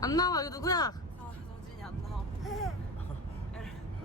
안 나와 이거 누구야? 아, 너진이 안 나와.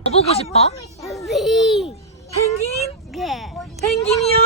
뭐 보고 싶어? 펭귄. 펭귄? 네. 펭귄이요?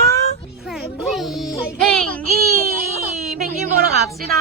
펭귄. 펭귄 펭귄 보러 갑시다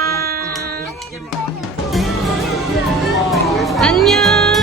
안녕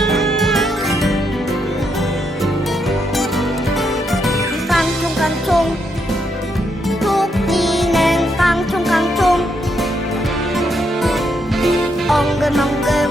องเกินมองกิน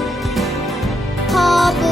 พอบุ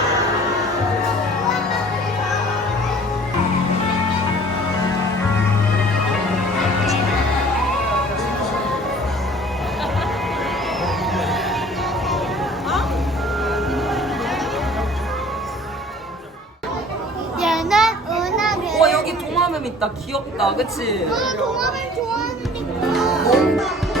도마뱀 있다 귀엽다. 그치? 아, 나 동화뱀 좋아하는데.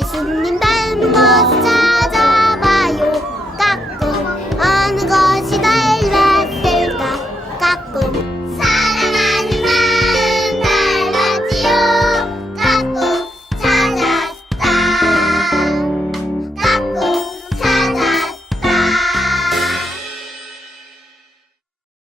예수님 닮은 것처럼